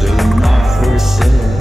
Do not first.